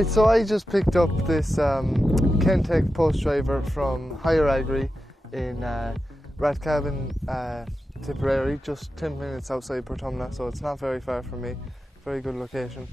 Right, so I just picked up this um, Kentec post driver from Higher Agri in uh, Rathcabbin, uh, Tipperary, just 10 minutes outside Portumna, so it's not very far from me. Very good location.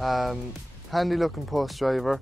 Um, handy looking post driver,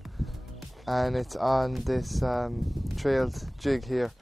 and it's on this um, trailed jig here.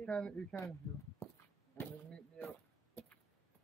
You can, you can. Then meet me up.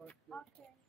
Okay.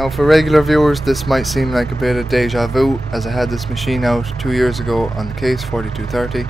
Now, for regular viewers, this might seem like a bit of deja vu, as I had this machine out two years ago on the case 4230,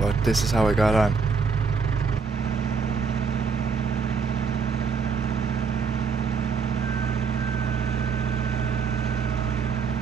but this is how I got on.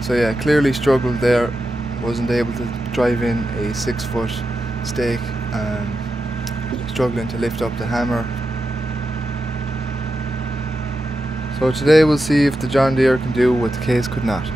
So yeah, clearly struggled there, wasn't able to drive in a six foot stake, and struggling to lift up the hammer So today we'll see if the John Deere can do what the case could not.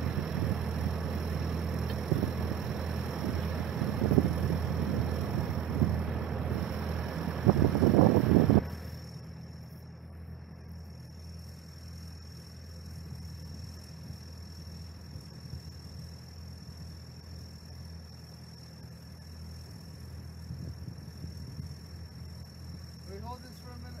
Can we hold this for a minute?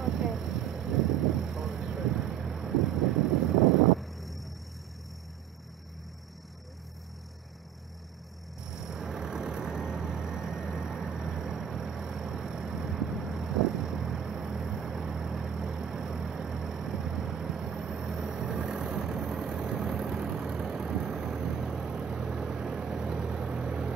Okay.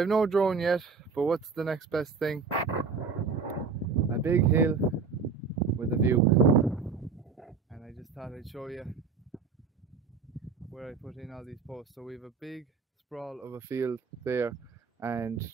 Now I've no drone yet, but what's the next best thing? A big hill with a view. And I just thought I'd show you where I put in all these posts. So we have a big sprawl of a field there and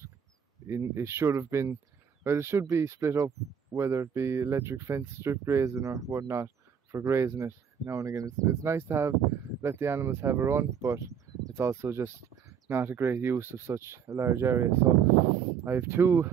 in, it should have been well it should be split up whether it be electric fence strip grazing or whatnot for grazing it now and again. It's, it's nice to have let the animals have a run but it's also just not a great use of such a large area. So I have two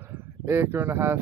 acre and a half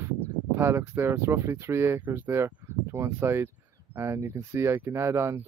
paddocks there. It's roughly three acres there to one side and you can see I can add on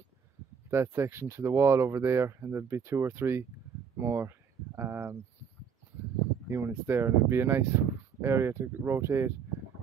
that section to the wall over there and there'll be two or three more um, units there and it'd be a nice area to rotate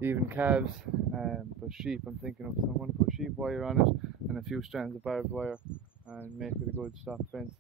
even calves um, but sheep I'm thinking of so I'm to put sheep wire on it and a few strands of barbed wire and make it a good stock fence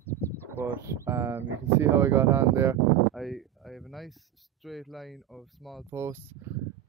but um, you can see how I got on there. I, I have a nice straight line of small posts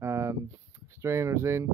um, strainers in.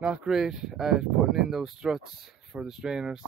Not great at putting in those struts for the strainers.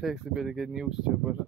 Takes a bit of getting used to but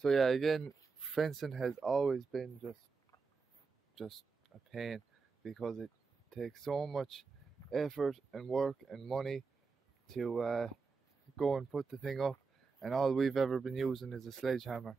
so yeah again fencing has always been just just a pain because it takes so much effort and work and money to uh, go and put the thing up and all we've ever been using is a sledgehammer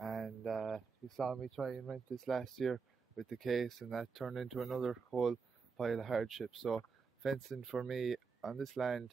and uh, you saw me try and rent this last year with the case and that turned into another whole pile of hardship so fencing for me on this land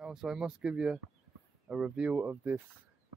now so I must give you a review of this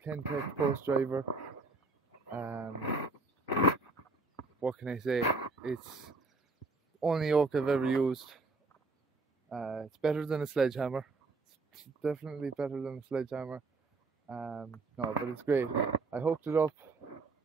Kentec post driver um, what can I say? It's only oak I've ever used. Uh, it's better than a sledgehammer. It's definitely better than a sledgehammer. Um, no, but it's great. I hooked it up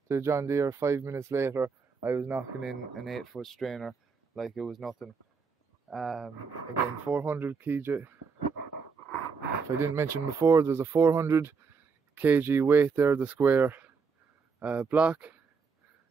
to John Deere. Five minutes later, I was knocking in an eight-foot strainer like it was nothing. Um, again, 400 kg. If I didn't mention before, there's a 400 kg weight there, the square uh, block.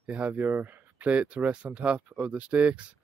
You have your plate to rest on top of the stakes.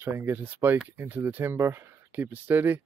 Try and get a spike into the timber, keep it steady,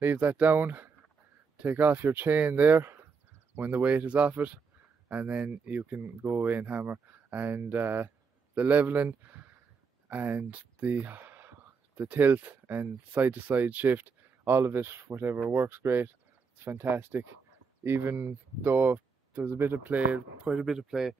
leave that down, take off your chain there when the weight is off it, and then you can go away and hammer. And uh, the leveling and the the tilt and side to side shift, all of it, whatever works great. It's fantastic. Even though there's a bit of play, quite a bit of play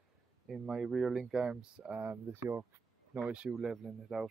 in my rear link arms um, this yoke no issue leveling it out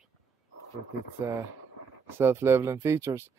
with its uh, self leveling features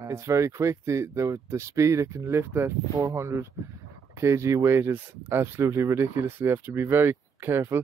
uh, it's very quick the, the the speed it can lift that 400 kg weight is absolutely ridiculous you have to be very careful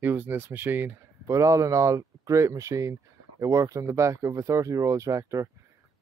using this machine but all in all great machine it worked on the back of a 30 year old tractor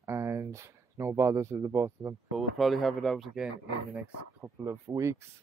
and no bother to the both of them but we'll probably have it out again in the next couple of weeks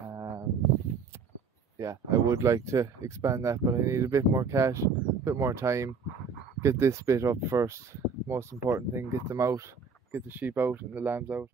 um, yeah, I would like to expand that, but I need a bit more cash, a bit more time. Get this bit up first. Most important thing, get them out, get the sheep out and the lambs out.